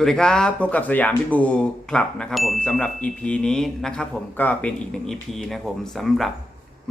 สวัสดีครับ พบกับสยามพิบูคลับนะครับผมสำหรับ EP นี้นะครับผมก็เป็นอีกหนึ่ง EP นะครับผมสำหรับ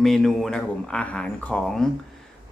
เมนูนะครับผมอาหารของ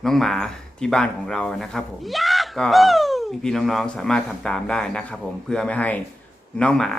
น้องหมาที่บ้านของเรานะครับผมก็พี่ๆน้องๆสามารถทำตามได้นะครับผมเพื่อไม่ให้น้องหมา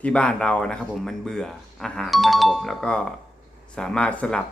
ที่บ้านเรานะครับผมมันเบื่ออาหารนะครับผมแล้วก็สามารถสลับ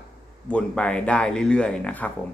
วนไปได้เรื่อยๆนะครับผม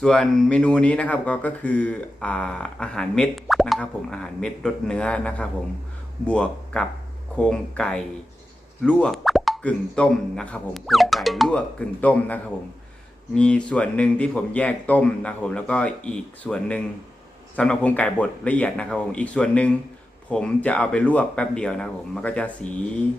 ส่วนเมนูนี้นะครับก็ก็คืออาอาหารเม็ดนะครับผมอาหารเม็ดรสเนื้อนะครับผมบวกกับโครงไก่ลวกกึ่งต้มนะครับผมโครงไก่ลวกกึ่งต้มนะครับผมมีส่วนหนึ่งที่ผมแยกต้มนะครับผมแล้วก็อีกส่วนหนึ่งสำหรับโครงไก่บดละเอียดนะครับผมอีกส่วนหนึ่งผมจะเอาไปลวกแป๊บเดียวนะครับผมมันก็จะสี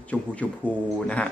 ชมพูชมพูนะฮะ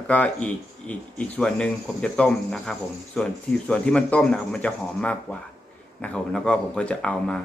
แล้วก็อีกอีกอีกส่วนหนึ่งผมจะต้มนะครับผมส่วนที่ส่วนที่มันต้มนะครับมันจะหอมมากกว่านะครับผมแล้วก็ผมก็จะเอามา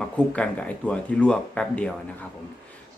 มาคลุกกันกับไอตัวที่ลวกแป๊บเดียวนะครับผม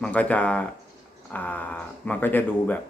มันก็จะอ่ามันก็จะดูแบบ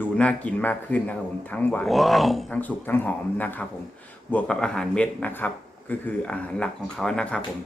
ดูน่ากินมากขึ้นนะครับผมทั้งหวานทั้งทั้งสุกทั้งหอมนะครับผมบวกกับอาหารเม็ดนะครับ ก็คืออาหารหลักของเขานะครับผม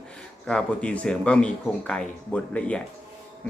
ก็โปรตีนเสริมก็มีโครงไก่บดละเอียด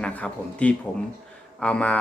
นะครับผมที่ผมเอามา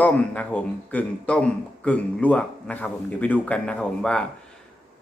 ต้มนะครับผมกึ่งต้มกึ่งลวกนะครับผมเดี๋ยวไปดูกันนะครับผมว่า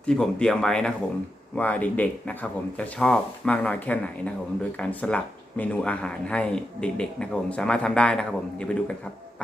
ที่ผมเตรียมไว้นะครับผมว่าเด็กๆนะครับผมจะชอบมากน้อยแค่ไหนนะครับผมโดยการสลับเมนูอาหารให้เด็กๆนะครับผมสามารถทำได้นะครับผมเดี๋ยวไปดูกันครับไป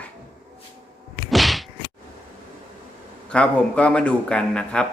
ครับผมก็มาดูกันนะครับ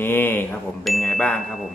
นี่ครับผมเป็นไงบ้างครับผม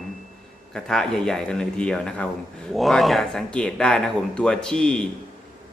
กระทะใหญ่ ๆ กันเลยทีเดียวนะครับผมก็จะสังเกตได้นะครับผมตัวที่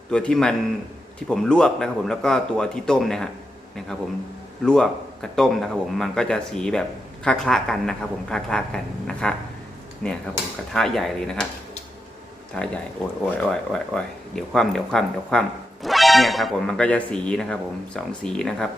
ตัวที่มัน ที่ผมลวกนะครับผมแล้วก็ตัวที่ต้มนะฮะนะครับผมลวกกับต้มนะครับผมมันก็จะสีแบบคล้าๆกันนะครับ ผมคล้าๆกันนะคะเนี่ยครับผมกระทะใหญ่เลยนะครับกระทะใหญ่โอ้ยโอ้ยโอ้ยโอ้ยโอ้ยเดี๋ยวคว่ำเดี๋ยวคว่ำเดี๋ยวคว่ำเนี่ยครับผมมันก็จะสีนะครับ ผมสองสีนะครับ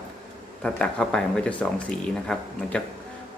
ถ้าตักเข้าไปมันก็จะสองสีนะครับ มันจะ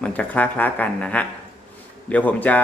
มันจะคล้าๆกันนะฮะเดี๋ยวผมจะ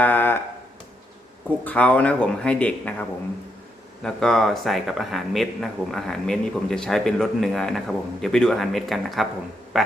คลุกเคล้านะครับผมให้เด็กนะครับผม แล้วก็ใส่กับอาหารเม็ดนะครับผมอาหารเม็ดนี้ผมจะใช้เป็นรสเนื้อนะครับผมเดี๋ยวไปดูอาหารเม็ดกันนะครับผมไป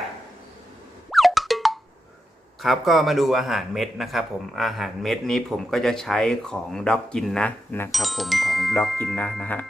ครับก็มาดูอาหารเม็ดนะครับผมอาหารเม็ดนี้ผมก็จะใช้ของด็อกกินนะนะครับผมของด็อกกินนะนะฮะ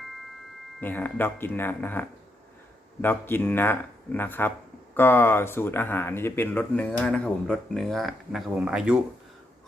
นี่ฮะด็อกกินนะนะฮะด็อกกินนะนะครับ ก็สูตรอาหารนี่จะเป็นรสเนื้อนะครับผมรสเนื้อนะครับผมอายุ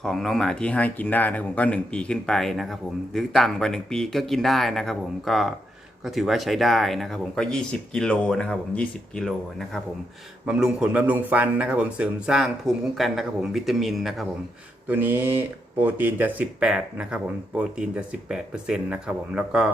ของน้องหมาที่ให้กินได้นะครับผมก็ 1 ปีขึ้นไปนะครับผมหรือต่ำกว่า 1 ปีก็กินได้นะครับผมก็ก็ถือว่าใช้ได้นะครับผมก็ 20 กิโลนะครับผม 20 กิโลนะครับผมบำรุงขนบำรุงฟันนะครับผมเสริมสร้างภูมิคุ้มกันนะครับผมวิตามินนะครับผมตัวนี้โปรตีนจะ 18นะครับผมโปรตีนจะ 18%นะครับผมแล้วก็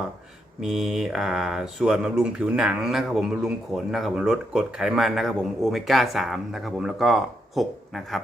มีอ่าส่วนบำรุงผิวหนังนะครับผมบำรุงขนนะครับผมลดกรดไขมันนะครับผมโอเมก้า3นะครับผมแล้วก็ 6 นะครับ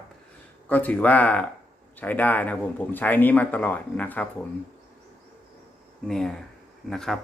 ก็ถือว่า ช้ได้นะผมผมใช้นี้มาตลอดนะครับผม เนี่ยนะครับ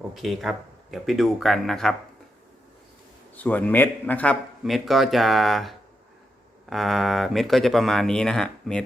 โอเคครับ เดี๋ยวไปดูกันนะครับ ส่วนเม็ดนะครับ เม็ดก็จะเม็ดก็จะประมาณนี้นะฮะเม็ด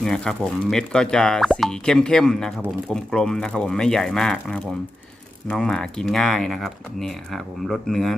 เนี่ยครับผมเม็ดก็จะสีเข้มๆนะครับ ผมกลมๆนะครับ ผมไม่ใหญ่มากนะครับ ผมน้องหมากินง่ายนะครับ เนี่ยครับผมลดเนื้อ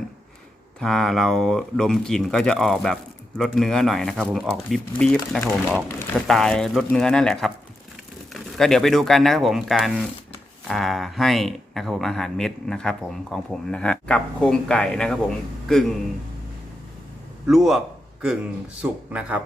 ถ้าเราดมกลิ่นก็จะออกแบบรสเนื้อหน่อยนะครับ ผมออกบีบบีบนะครับผมออกสไตล์รสเนื้อนั่นแหละครับ ก็เดี๋ยวไปดูกันนะครับผมการให้นะครับผมอาหารเม็ดนะครับผมของผมนะฮะกับโครงไก่นะครับผมกึ่งลวกกึ่งสุกนะครับ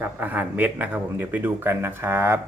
กับอาหารเม็ดนะครับ ผมเดี๋ยวไปดูกันนะครับ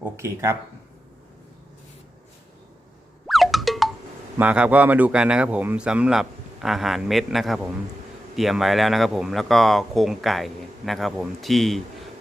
โอเคครับ มาครับก็มาดูกันนะครับผมสำหรับ อาหารเม็ดนะครับผมเตรียมไว้แล้วนะครับผมแล้วก็โครงไก่นะครับผมที่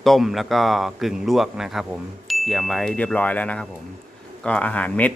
ต้มแล้วก็กึ่งลวกนะครับผมเตรียมไว้เรียบร้อยแล้วนะครับผมก็อาหารเม็ด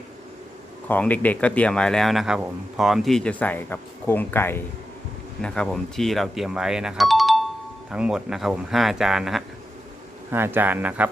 ของเด็กๆ ก็เตรียมไว้แล้วนะครับผมพร้อมที่จะใส่กับโครงไก่นะครับผมที่เราเตรียมไว้นะครับ ทั้งหมดนะครับผมห้าจานนะฮะห้าจานนะครับ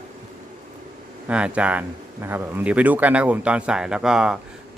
ห้าจานนะครับผมเดี๋ยวไปดูกันนะครับผมตอนใส่แล้วก็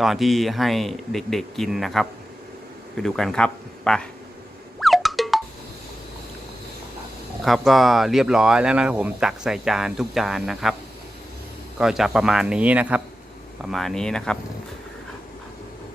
ตอนที่ให้เด็กๆกินนะครับ ดูกันครับไปครับก็เรียบร้อยแล้วนะครับผมตักใส่จานทุกจานนะครับ ก็จะประมาณนี้นะครับ ประมาณนี้นะครับ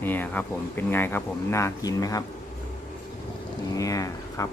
เนี่ยครับผมเป็นไงครับผมน่ากินไหมครับเนี่ยครับ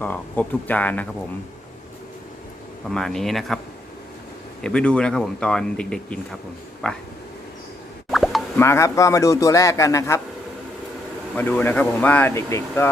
ก็ครบทุกจานนะครับผม ประมาณนี้นะครับ เดี๋ยวไปดูนะครับผมตอนเด็กๆกินครับผมไปมาครับก็มาดูตัวแรกกันนะครับ มาดูนะครับ ผมว่าเด็กๆก็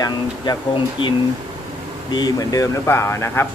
ยังยังคงกินดีเหมือนเดิมหรือเปล่านะครับ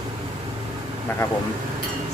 นะครับ ผม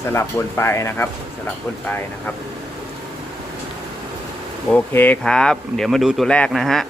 สลับบนไปนะครับ สลับบนไปนะครับ โอเคครับ เดี๋ยวมาดูตัวแรกนะฮะ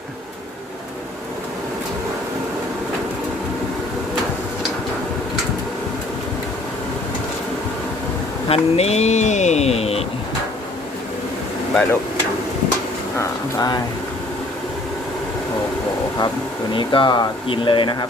ฮันนี่ไปลูกอ่าไป ครับ ตัวนี้ก็กินเลยนะครับ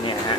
เนี่ยฮะ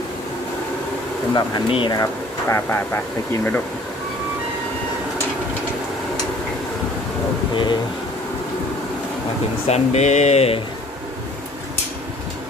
สำหรับฮันนี่นะครับไปไปไปไปกินไปลูโอเค มาถึงซันเดย์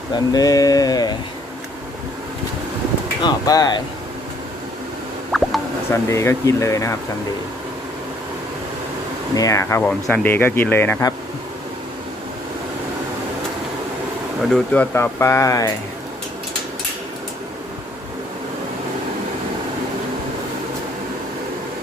ซันเดย์อ้าวไปซันเดย์ก็กินเลยนะครับซันเดย์เนี่ยครับผมซันเดย์ก็กินเลยนะครับ มาดูตัวต่อไป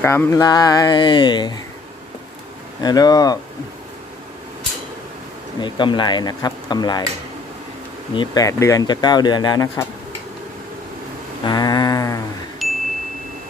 กำไรนะลูกนี่กำไรนะครับกำไร นี่แปดเดือนจะเก้าเดือนแล้วนะครับ อ่า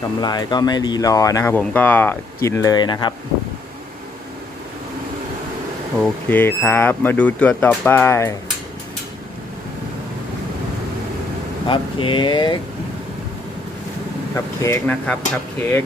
กำไรก็ไม่รีรอนะครับ ผมก็กินเลยนะครับ โอเคครับ มาดูตัวต่อไป คัพเค้กคัพเค้กนะครับคัพเค้ก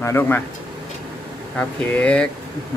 มาลูกมาคัพเค้ก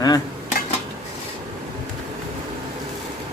นะ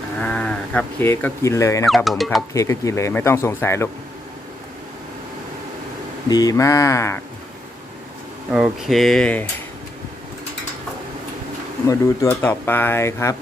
อ่าคัพเค้กก็กินเลยนะครับ ผมคัพเค้กก็กินเลยไม่ต้องสงสัยลูกดีมาก โอเค มาดูตัวต่อไปครับ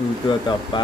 ดูตัวต่อไป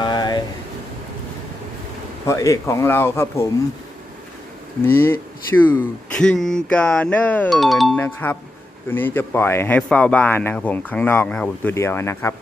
พระเอกของเราครับผม นี้ชื่อ King Garner นะครับ ตัวนี้จะปล่อยให้เฝ้าบ้านนะครับผมข้างนอกนะครับผมตัวเดียวนะครับ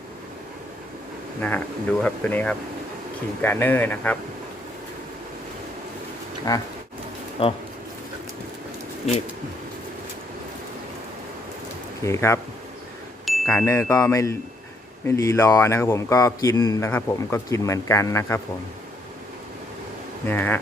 นะฮะดูครับตัวนี้ครับ King Garner นะครับอะอ๋อนี่โอเคครับการเนอร์ก็ไม่ไม่รีรอนะครับผมก็กินนะครับผมก็กินเหมือนกันนะครับผม เนี่ยฮะ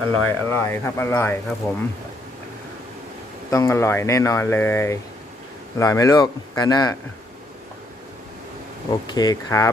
อร่อยอร่อยครับ อร่อยครับผม ต้องอร่อยแน่นอนเลย อร่อยไหมลูกกันนอร์โอเคครับ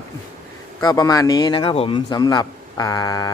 ก็ประมาณนี้นะครับผมสำหรับอ่า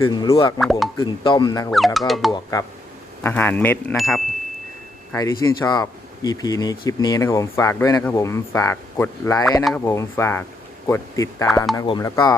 กึ่งลวกนะครับผมกึ่งต้มนะครับผมแล้วก็บวกกับอาหารเม็ดนะครับ ใครที่ชื่นชอบ EP นี้คลิปนี้นะครับผมฝากด้วยนะครับผมฝากกดไลค์นะครับผมฝากกดติดตามนะครับผมแล้วก็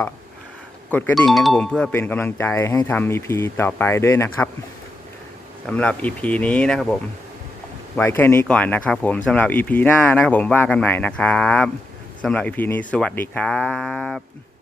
กดกระดิ่งนะครับผมเพื่อเป็นกำลังใจให้ทำ EP ต่อไปด้วยนะครับสำหรับ EP นี้นะครับผม ไว้แค่นี้ก่อนนะครับผมสำหรับ EP หน้านะครับผมว่ากันใหม่นะครับสำหรับ EP นี้สวัสดีครับ